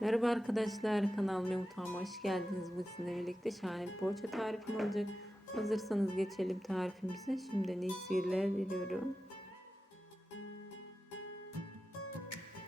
Merhaba arkadaşlar kanalıma mutfağıma hoş geldiniz. Bu sizinle birlikte şahane bir poğaça tarifim olacak. Hazırsanız geçelim tarifimize. Şimdiden iyi seyirler diliyorum.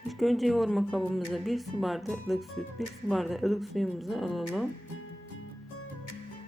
İlk önce yoğurma kabımıza bir su bardağı ılık süt, bir su bardağı ılık suyumuzu alalım.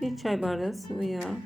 Bir çay bardağı sıvı yağ.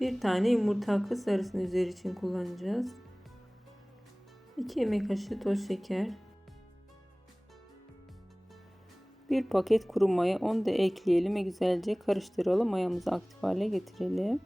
Bir tane yumurta sarısını üzeri için kullanacağız. 2 yemek kaşığı toz şeker. 1 paket kuru maya onu da ekleyelim ve güzelce karıştıralım. Mayamızı aktif hale getirelim.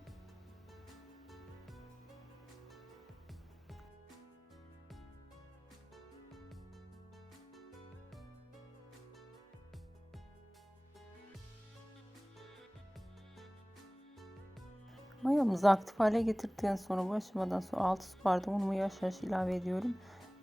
Mayamızı aktif hale getirdikten sonra başlamadan sonra 6 su bardağı unumu yaş yaş ilave ediyorum.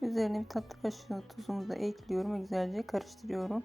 Üzerine bir tatlı kaşığı tuzumuzu da ekliyorum ve güzelce karıştırıyorum.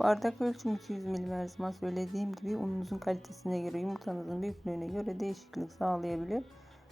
Bardak ölçüm 200 ml her zaman söylediğim gibi ununuzun kalitesine göre yumurtanızın büyüklüğüne göre değişiklik sağlayabilir.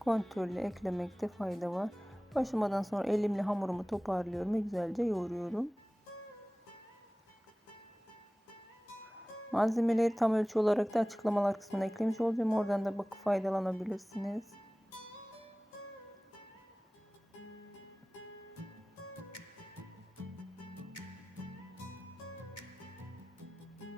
Kontrollü eklemekte fayda var. Başlamadan sonra elimle hamurumu toparlıyorum ve güzelce yoğuruyorum. Malzemeleri tam ölçü olarak da açıklamalar kısmına eklemiş olacağım. Oradan da bakıp faydalanabilirsiniz.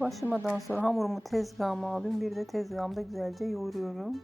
Başlamadan sonra hamurumu tezgahıma alıyorum. Bir de tezgahımda güzelce yoğuruyorum.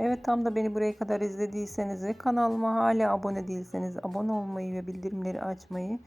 Evet tam da beni buraya kadar izlediyseniz ve kanalıma hala abone değilseniz abone olmayı ve bildirimleri açmayı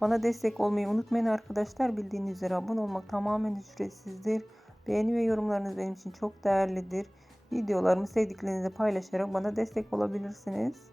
bana destek olmayı unutmayın arkadaşlar. Bildiğiniz üzere abone olmak tamamen ücretsizdir. Beğeni ve yorumlarınız benim için çok değerlidir. Videolarımı sevdiklerinizle paylaşarak bana destek olabilirsiniz.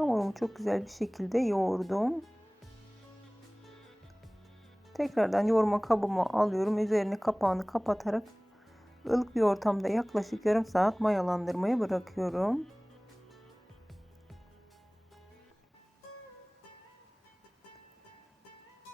Hamurumu çok güzel bir şekilde yoğurdum. Tekrardan yoğurma kabıma alıyorum. Üzerine kapağını kapatarak ılık bir ortamda yaklaşık yarım saat mayalandırmaya bırakıyorum.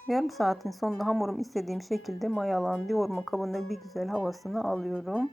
Yarım saatin sonunda hamurum istediğim şekilde mayalandı. Yoğurma kabında bir güzel havasını alıyorum.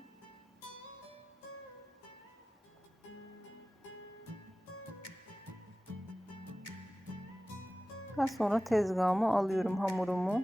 Daha sonra tezgahıma alıyorum hamurumu.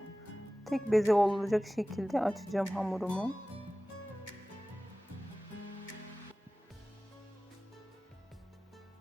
Tek beze olacak şekilde açacağım hamurumu.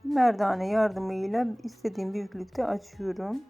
Merdane yardımıyla istediğim büyüklükte açıyorum.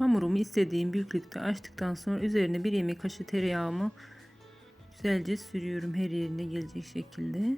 Hamurumu istediğim büyüklükte açtıktan sonra üzerine bir yemek kaşığı tereyağımı güzelce sürüyorum her yerine gelecek şekilde.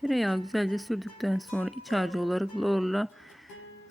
Tereyağı güzelce sürdükten sonra iç harcı olarak lorla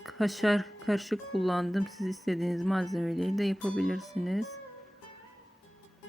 kaşar karışık kullandım. Siz istediğiniz malzemeleri de yapabilirsiniz.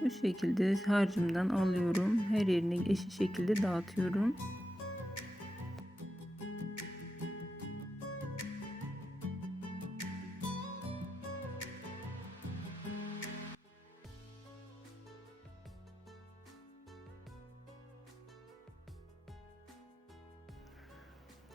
Bu şekilde harcımdan alıyorum. Her yerine eşit şekilde dağıtıyorum.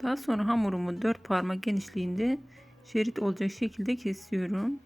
Daha sonra hamurumu 4 parmak genişliğinde şerit olacak şekilde kesiyorum.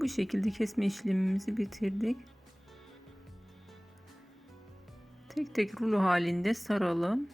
Bu şekilde kesme işlemimizi bitirdik. tek tek rulo halinde saralım.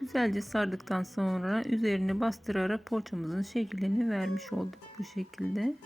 Güzelce sardıktan sonra üzerine bastırarak poğaçamızın şeklini vermiş olduk bu şekilde.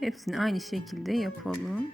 Hepsini aynı şekilde yapalım.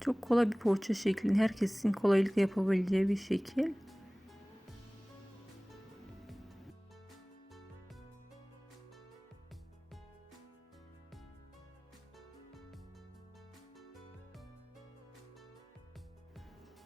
Çok kolay bir poğaça şeklini herkesin kolaylıkla yapabileceği bir şekil.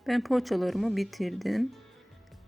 Ben poğaçalarımı bitirdim.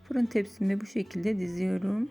Fırın tepsimi bu şekilde diziyorum.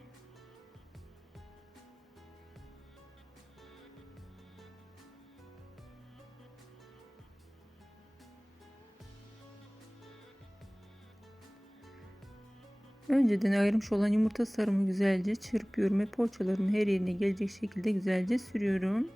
Önceden ayırmış olan yumurta sarımı güzelce çırpıyorum ve poğaçalarımın her yerine gelecek şekilde güzelce sürüyorum.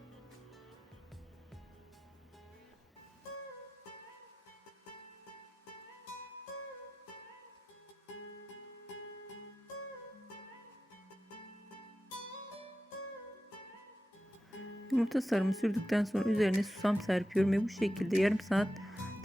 Yumurta sarımı sürdükten sonra üzerine susam serpiyorum ve bu şekilde yarım saat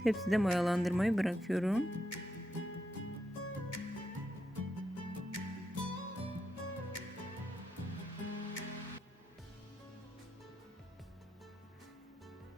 tepside mayalandırmayı bırakıyorum.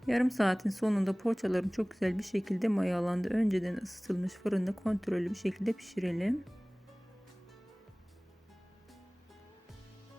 Yarım saatin sonunda poğaçalarım çok güzel bir şekilde mayalandı. Önceden ısıtılmış fırında kontrollü bir şekilde pişirelim.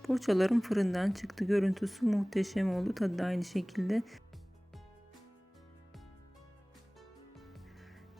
Poğaçalarım fırından çıktı. Görüntüsü muhteşem oldu. Tadı da aynı şekilde.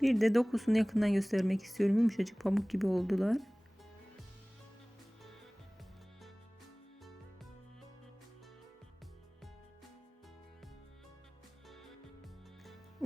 Bir de dokusunu yakından göstermek istiyorum. Yumuşacık pamuk gibi oldular.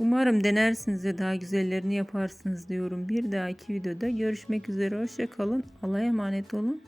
Umarım denersiniz ve daha güzellerini yaparsınız diyorum. Bir dahaki videoda görüşmek üzere. Hoşça kalın. Allah'a emanet olun.